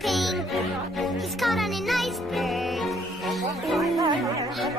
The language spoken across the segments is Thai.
pink. He's caught on an iceberg. Ooh,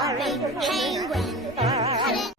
a big penguin. Cut it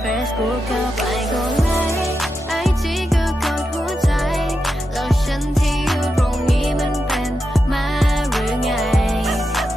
เฟซบุ๊กก็ไปก็ไลค์ไอจีก็กดหัวใจแล้วฉันที่อยู่ตรงนี้มันเป็นมาหรือไง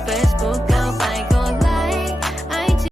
เฟซบุ๊กก็ไปก็ไลค์ไอจี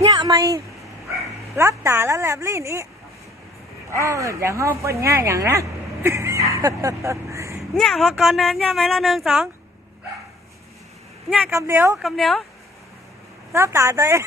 เนี่ยไม่รับตาแล้วแลบลิ้นอีเออจะห้องปัญญาอย่างนะเนี่ยพอก่อนเนินเนี่ ยไหมละหนึ่งสองเนี่ยกำเดียวกำเดียวรับตาตัวเอง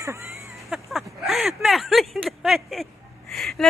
แมวลิ้นตัวเอง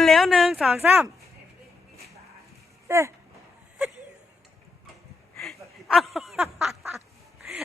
เร็วๆหนึ่งสองสามเอ้ยเอา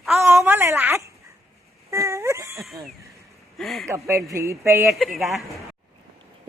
เอาออกมาหลายๆนี่ก็เป็นผีเปรตอีกอะ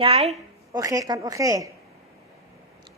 ยาย โอเคก่อน โอเค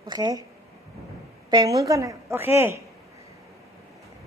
โอเค แปลงมือก่อนนะ โอเค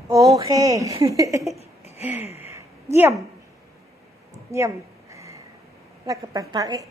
โอเค เยี่ยม เยี่ยม แล้วก็แปลงปากเอ๊ะ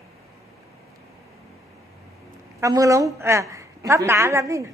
เอามือลงเออรับตารับนี่น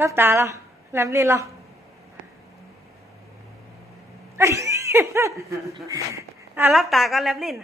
รับตาเหรอแลมลินเหรออะรับตาก็แลบลิ้น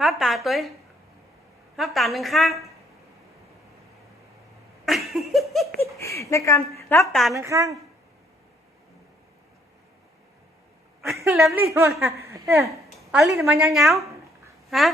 รับตาตัว รับตาหนึ่งข้าง ในการรับตาหนึ่งข้างแลบลิ้นมาเออเอาลิ้นมายาวๆฮะ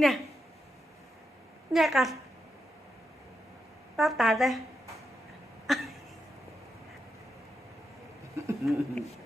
เนี่ยเนี่ยกันรับตาเลยเ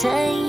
在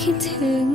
คิดถึง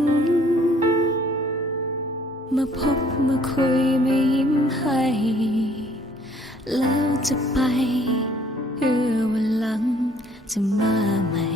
มาพบมาคุยมายิ้มให้ แล้วจะไปเอื้อวันหลังจะมาใหม่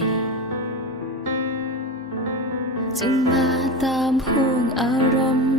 จึงมาตามห่วงอารมณ์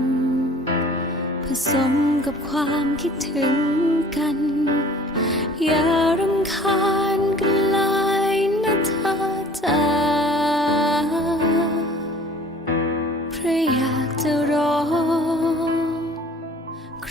ผสมกับความคิดถึงกัน อย่ารำคาญ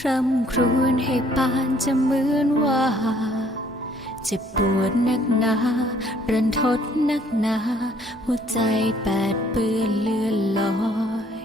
คร่ำครวญให้ปานจะเหมือนว่า เจ็บปวดนักหนารันทดนักหนา หัวใจแปดเปื้อนเลื่อนลอย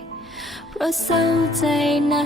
เพราะเศร้าใจนะ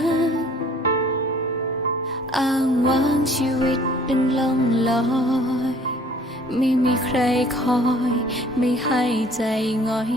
อ้างว้างชีวิตดังล่องลอยไม่มีใครคอย ไม่ให้ใจง่อย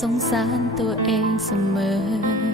สงสารตัวเองเสมอ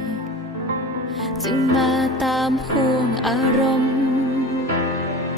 จึงมาตามห่วงอารมณ์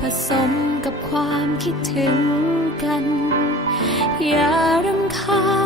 ผสมกับความคิดถึงกัน อย่ารำคาญ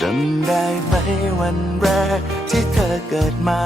จำได้ไหมวันแรกที่เธอเกิดมา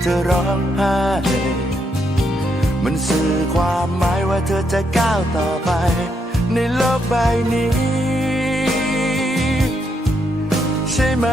เธอร้องไห้มันสื่อความหมายว่าเธอจะก้าวต่อไป ในโลกใบนี้ ใช่ไหม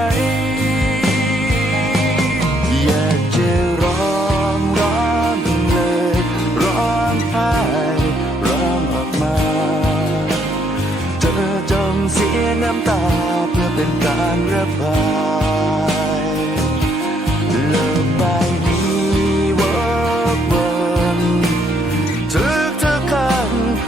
อยากจะร้องร้องเลย ร้องไห้ร้องออกมา เธอจงเสียน้ำตา เพื่อเป็นการระบาย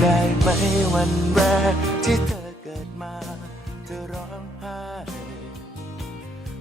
ได้ไหมวันแรกที่เธอเกิดมา เธอร้องไห้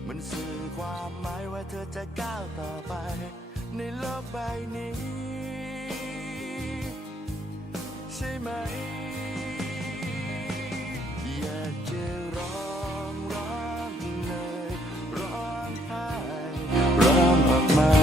มันสื่อความหมายว่าเธอจะก้าวต่อไป ในโลกใบนี้ ใช่ไหม อยากจะร้องร้องเลยร้องไห้ร้องออกมา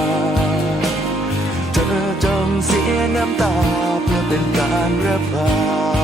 เธอจงเสียำตาเพื่อเป็นการระบาย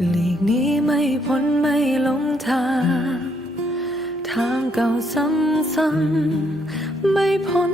หลีกนี้ไม่พ้นไม่ลงทาง ทางเก่าซ้ำๆไม่พ้น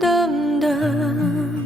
เดิมเดิม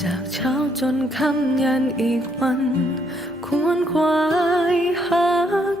จากเช้าจนค่ำยันอีกวัน ควรควายหา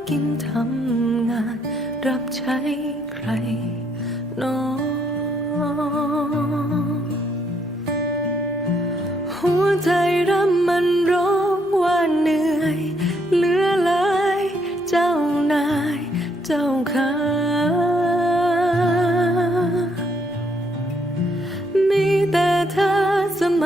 กินทำงาน รับใช้ใคร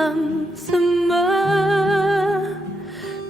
ม่ำเสมอ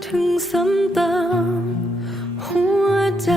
ถึงซ้ำเติมหัวใจ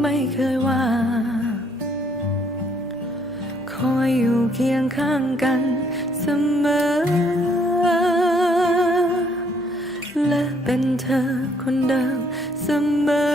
ไม่เคยว่าขอยอยู่เคียงข้างกันเสมอ และเป็นเธอคนเดิมเสมอ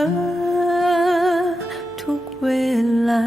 ทุกเวลา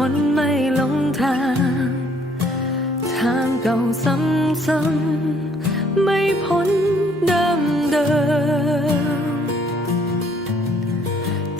ไม่พ้นไม่หลงทาง ทางเก่าซ้ำๆไม่พ้นเดิมเดิม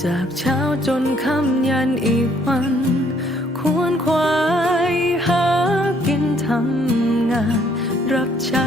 จากเช้าจนค่ำยันอีกวัน ควรควายหากินทำงาน รับใช้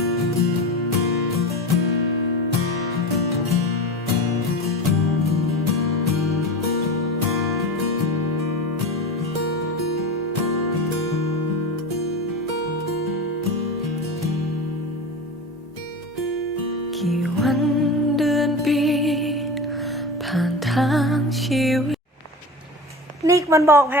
มันบอกแพร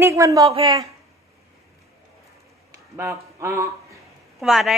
นิกมันบอกแพรบอกอ้อว่าได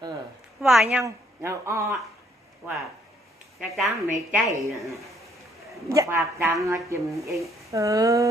เออ ว่ายังเราอ้อว่าจะจ้างไม่ใจน่ะอย่าปากจังอะจิ้มเองเอ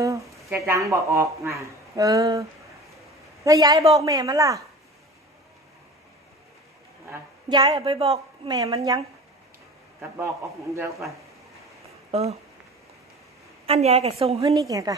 อ จะจังบอกออกมาเออ แล้วยายบอกแม่มันล่ะอะ ยายเอาไปบอกแม่มันยังก็บอกออกเดียวกันเออ อันยายก็ส่งให้นิกไงกะ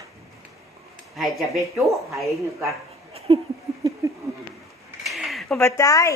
ใครจะไปจุใครนี่กันก็ปัจจัย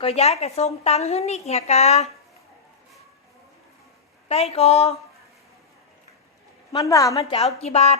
ก็ยายก็ส่งตังค์ให้นิกไงกะได้ก็มันว่ามันจะเอากี่บาท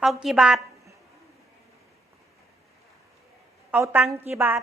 เอากี่บาท เอาตังค์กี่บาท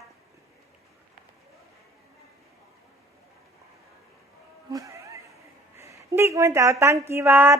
นิกมันจะเอาตังกี่บาท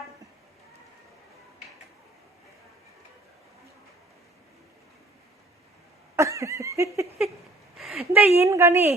ได้ยินก็นี่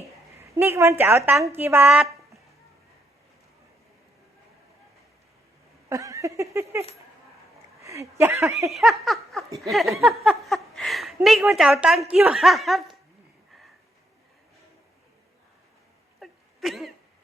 นิกมันจะเอาตังกี่บาทยายนิกมันจะเอาตังกี่บาท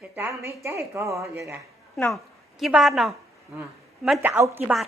จะจ้างไม่ใจก็ยังไง เนาะกี่บาทเนาะอ่ามันจะเอากี่บาท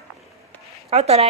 เอาตัวไหน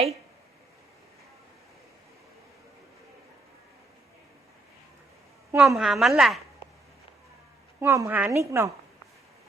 งอมหามันแหละงอมหานิกเนาะ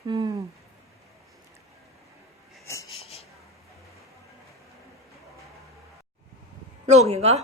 อืมโรคอย่างก็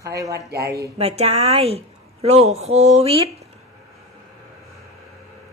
ใครวัดใหญ่มาจายโรคโควิด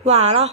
ว่าเหรอ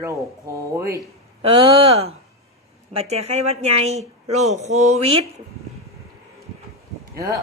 โรคโควิด เออบัดเจ็บไข้หวัดใหญ่โรคโควิดเออ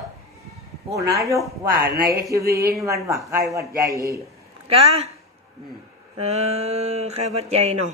ผู้นายกว่าในชีวิตมันว่าใครวัดใหญ่กะ อืมเออไข้หวัดใหญ่เนาะ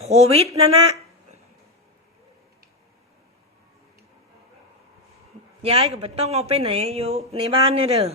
โควิดนั่นนะย้ายก็ไม่ต้องเอาไปไหนอยู่ในบ้านเนี่ยเด้อ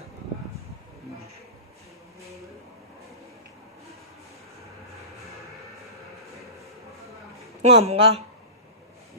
ง่อมก็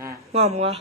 นะงอมวะ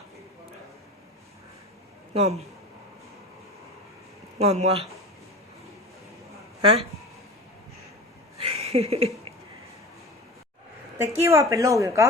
งอมงอมวะฮะแต่กี้ว่าเป็นโรคอย่างก็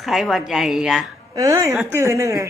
ไข้หวัดใหญ่อะเออน้ำจืดหนึ่งไง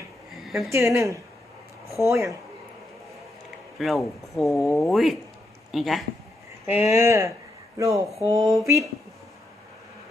น้ำจืดหนึ่งโคอย่างโรคโควิดนี่กะเออโรคโควิด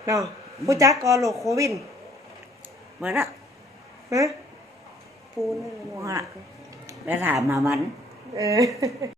เนาะ ผู้จักก็โรคโควิดเมื่อละฮะปูนว่าแล้วถามมามัน เออ